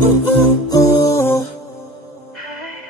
ooh.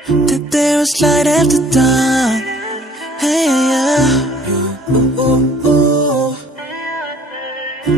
That there was light at the dawn. Hey, yeah, yeah. Ooh, ooh, ooh,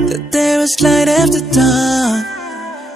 That there was light after dawn.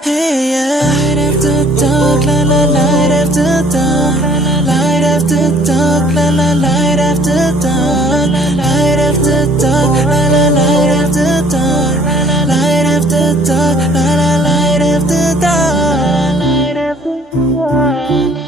Hey, yeah. Light after dark, la la, light after dark. Light after dark, la la, light after dark. Light after dark, la la, light after dark. Light after dark, la la, light after dark. Thank you.